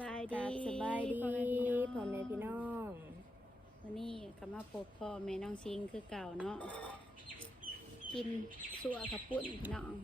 บายกดีราบสบายดีพ่พ่ออแม่พี่น้องแม่พี่น้องวันนี้ก็มาพบพ่อแม่น้องซิงคือเก่าเนาะกินสัวกับปุ้นพี่น้อง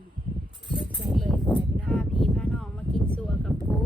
ใจเบิกพ่อแม่พี่น้พาองพี่พาน้องมากินสัวกับปุ้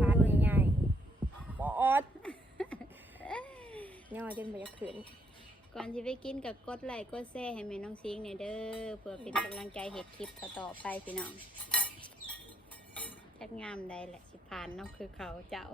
ทานนง่ายๆบออดย่อจนบ่อยากขืนก่อนที่ไปกินกับกดไลค์กดแชร์ให้แม่น้องซิงเนี่ยเด้อเพื่อเป็นกำลังใจเห็ดคลิปต่อๆไปพี่น้อง จักงามได้แหละสิผ่านเน้องคือเขาเจ้า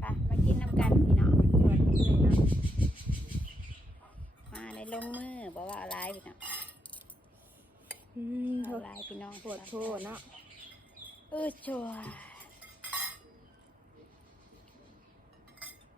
ไปมากินน้ำกันพี่น้องสวัสดีเลยเนาะมาในลงมือบอกว่าอะไรพี่น้องอืมโทเอาษลายพี่น้องปวดโทษเนาะเออชัว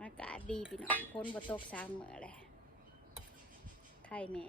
อากาศดีพี่น้องพ้นบตกสามเมื่อเลยไข่แหน่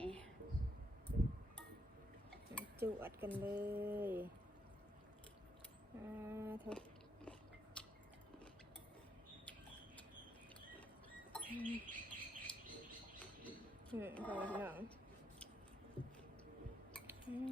จวดกันเลย อ่าโทษอืมพอแม่พี่น้องอืม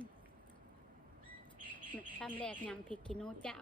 ข้ามแรกยำพริกกิโนเจ้า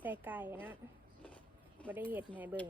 ใส่ไก่นะบ่ได้เห็ดให้เบิ่ง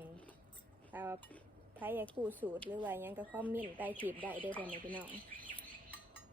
แต่ว่าอยากกูสูตรหรือว่ายังก็คอมเมนต์ใต้คลิปได้เด้อพ่อแม่พี่น้อง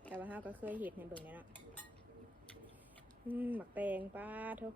แต่ว่าเฮาก็เคยเห็ดให้เบิ่งแล้วเนาะ อืมบักแตงป้าทุก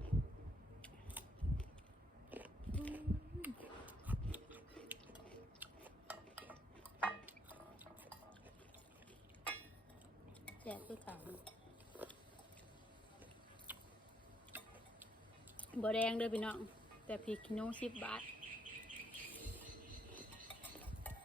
แซ่บคือเก่าบแดงเด้อพี่น้อง แต่พริกกิโนสิบบาท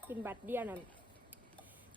กินบัตรเดียวน่ะ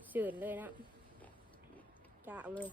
เสื่นเลยนะจ้าเอาเลย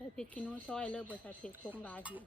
ใส่พริกขี้หนูซอยเลิกบ่ใส่พริกโคงลายค่ะ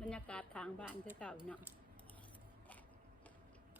บรรยากาศทางบ้านคือเก่าอยู่เนาะ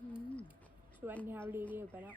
อืมส่วนที่เรารีวิวไปแล้ว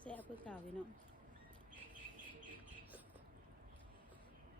แซ่บคือเก่าอยู่เนาะ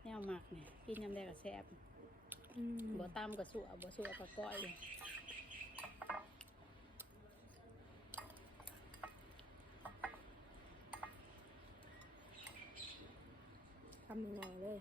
แนวหมักเนี่ยกินยำแดงกับแซ่บอืมบ่ตำกับสัวบ่สัวกับก้อยทำยังไงเลย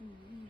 อืม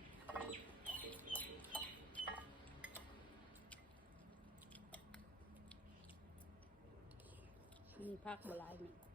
มีผักบหลายเนี่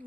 บ่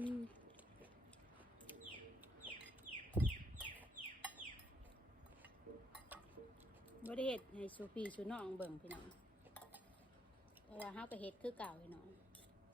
ได้เฮ็ดให้สูพี่สูน้องเบิ่งพี่น้องเพราะว่าเฮาก็เฮ็ดคือเก่าพี่น้อง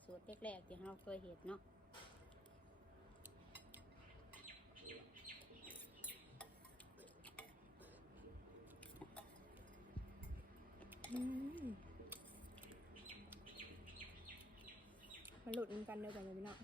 สูตรแรกๆที่เฮาเคยเฮ็ดเนาะอืมมาหลุดมันกันเดียวกันเลยพี่น้อง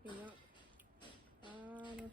พี่น้องอ่าเนอะ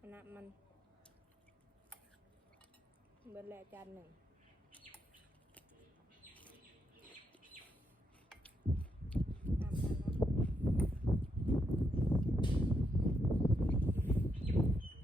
อันนั้น มันเบิดแหละจานหนึ่ง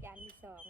จานที่สอง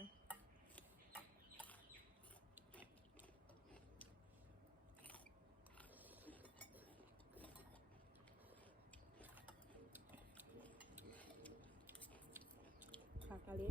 ผักกะลิ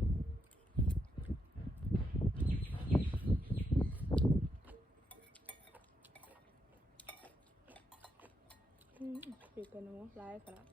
อื มปีกกระนูร้ายขนาด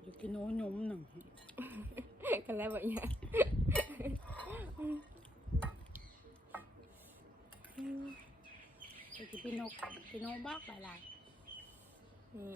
อยู่กินโนยมหนึ่งกันแล้วแบบเนี้ยไปกินพี่นกพี่นกบ้ากหลายนี่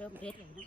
เริ่มเผ็ดเลยเนะ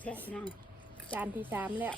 แซ่บนาะจานที่สามแล้ว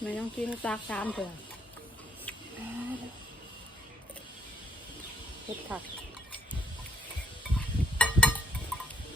ไม่ต้องกินตากสามเถอะเผ็ดคัก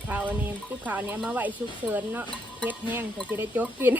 ข้าวอันนี้ที่ข้าวเนี้ยมาไหวชุกเฉินเนาะเฮ็ดแห้งก็จะได้โจ๊กกิน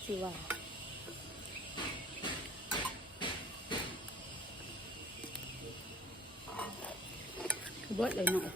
ปัจจุบันเบิดเลยเนาะ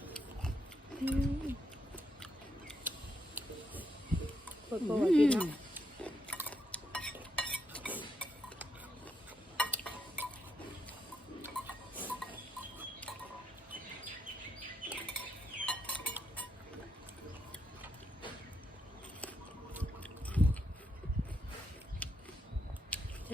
โคตรโคตรกินเนาะ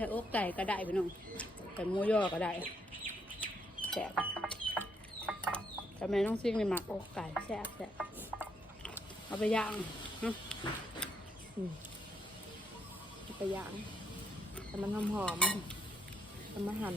ใช่อกไก่ก็ได้พี่น้องแต่หมูย่อก็ได้แซ่บแต่แม่ต้องซิ่งเลยหมักอกไก่แซ่บแซ่บเอาไปย่างฮะอืมเอาไปย่างแต่มันหอมหอมๆแล้วมาหั่น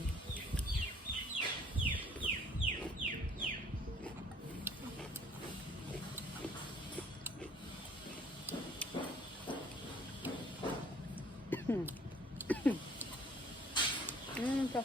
อืมก็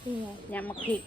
นี่ไง ยำมักพริก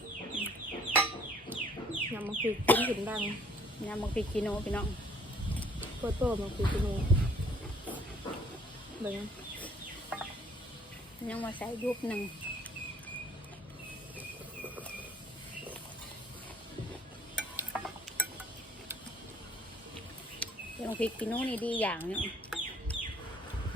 ยำมันคือกินขึ้นดังยำมักพริกกิโนพี่น้องโคตรโตมันคือกินนี่เบิ่งยังมาใส่ยุบหนึ่งยำมักพริกกิโนนี่ดีอย่างเนาะ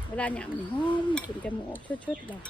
เวลาหยำนี่หอมขึ้นจมูกชุดๆเลย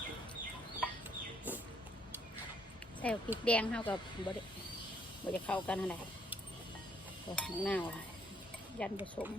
ใส่พริกแดงเท่ากับบไดบจะเข้ากันอะไรโอ้มะนาวยันผสม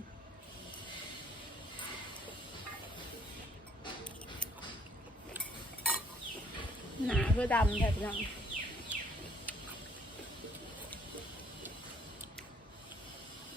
หนาคือดำแบบนั้น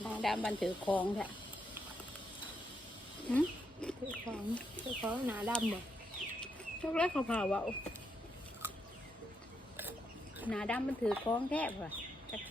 หนาดำบันถือคองแท้หืมคือของคือของหนาดำบ่ชุกแรกเขาผ่าเว่า หนาดำมันถือคองแท้ป่ะ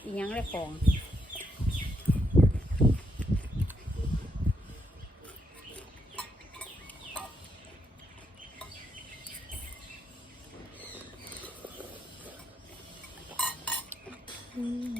อีหยังได้ของ อืม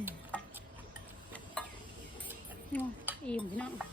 โอ้ยอิ่มพี่น้อง มัน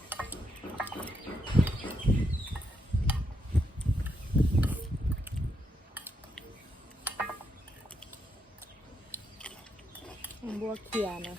บัวเขียนะ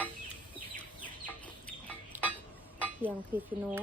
เขียงพริกขี้หนู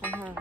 ห่าง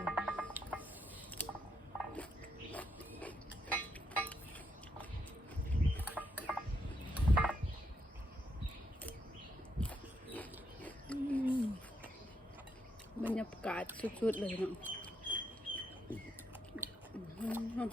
ๆอืมบรรยากาศสุดๆเลยเนาะอื้อหือ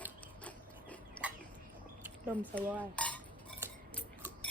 ต้มสวาย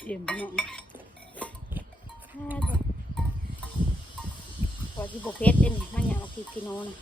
อิ่มพี่น้องห้าดอ กพอที่บกเพชรเด้นี่มันอยากเอาพริกกิโนนะ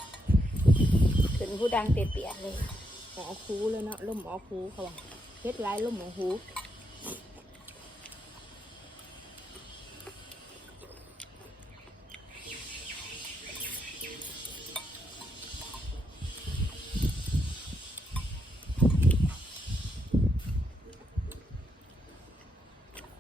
ขึ้นผู้ดังเปียกๆเลยหมอคูเลยเนาะล่มหมอคูเขาว่าเฮ็ดร้ายล่มหมอคู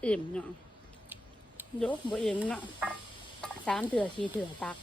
อิ่มเนาะ ยกบ่อิ่มเนาะสามเถื่อสี่เถื่อตัก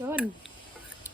ต้น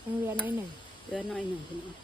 ทางเรือน้อยหนึ่งเหลือน้อยหนึ่งพี่น้อง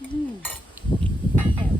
อืมแซ่บ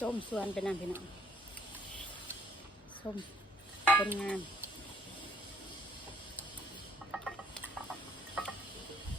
ส้มส่วนเป็นนั่นพี่น้องส้มคนงาม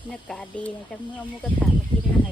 รรยากาศดีเลยจังเมื่อมูกระทะมากินอะไร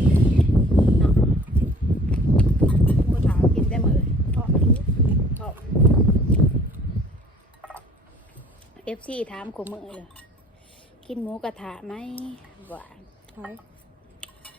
เนาะมูกระทะกินได้หมดเลยเพราะเพราะเอฟซีถามกูมือเลยกินหมูกระทะไหมหวานเ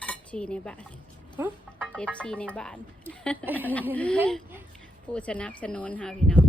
อฟซีในบ้านเอฟซีในบ้าน ผู้สนับสนุนค่ะพี่น้อง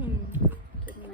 อืม กินไหม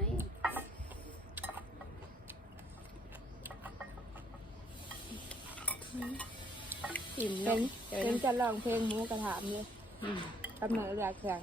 อิ่ม เป็ เนาะ น เดี๋ยว เป็น นะ จะลองเพลงหมูกระถามเลยอืมกำเนิดเรือแข่ง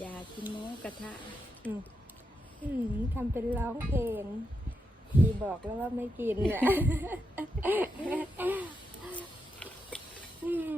อยากกินหมูกระทะอืมอืมทำเป็นร้องเพลงทีบอกแล้วว่าไม่กินแหละอืม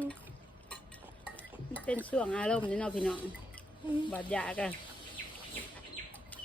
มันเป็นช่วงอารมณ์นี่เนาะพี่น้องอืมบาดยากอะ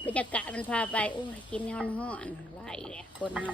บรรยากาศมันพาไปโอ้ยกินแนวห้อนๆไหวแหละคนเฮา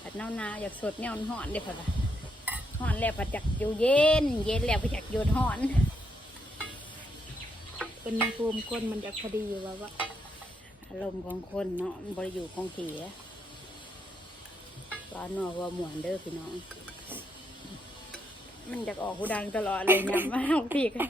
ผัดเน่าหนาวอยากสดแนวห้อนเด้อค่ะ ห้อนแล้วผัดจากอยู่เย็น เย็นแล้วผัดจากอยู่ห้อน เป็นภูมิคนมันจะพอดีอยู่ว่าว่าอารมณ์ของคนเนาะมันบริอยู่ของเถียว่าหนอว่าหมวนเด้อพี่น้อง มันอยากออกหูดังตลอดเลยยำมากพี่กัน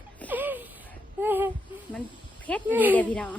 มันเพชรนี่เด้อพี่น้อง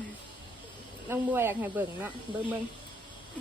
น้องบัวอยากให้เบิ่งเนาะเบิ่งเบิ่ง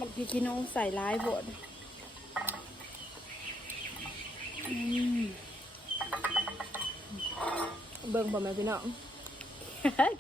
บักพี่พี่น้องใส่ร้ายบดอืม เบิ่งบ่แม่พี่น้อง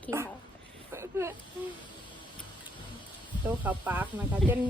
เขียวโตเขาปากนะคะจน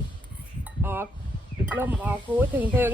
ออกลมออกคูถึงถึง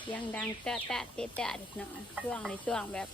เสียังดังแตะแตะเตะแตะเด็กน้องช่วงในช่วงแบบ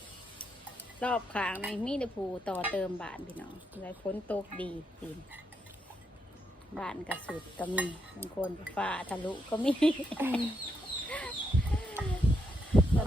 รอบขางในมีแต่ผูต่อเติมบานพี่น้องไรฝนตกดีปีนบ้านกระสุดก็มีบางคนก็ฟ้าทะลุก็มี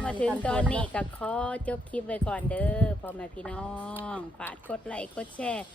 มาถึงตอนนี้ก็ขอจบคลิปไว้ก่อนเด้อพ่อแม่พี่น้องฝากกดไลค์กดแชร์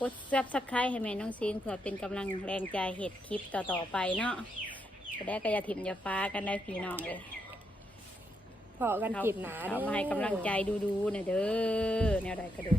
กดซับสไครต์ให้แม่น้องซีนเผื่อเป็นกำลังแรงใจเหตุคลิปต่อๆไปเนาะจะได้กระยาถิ่มยาฟ้ากันได้พี่น้องเลยพอกันถิบหนาเด้อมาให้กำลังใจดูๆเนี่ยเด้อแนวใดก็ดู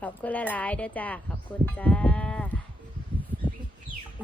ขอบคุณละลายเด้อจ้าขอบคุณจ้า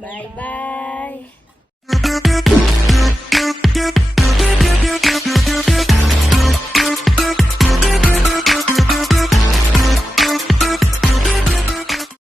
บายบาย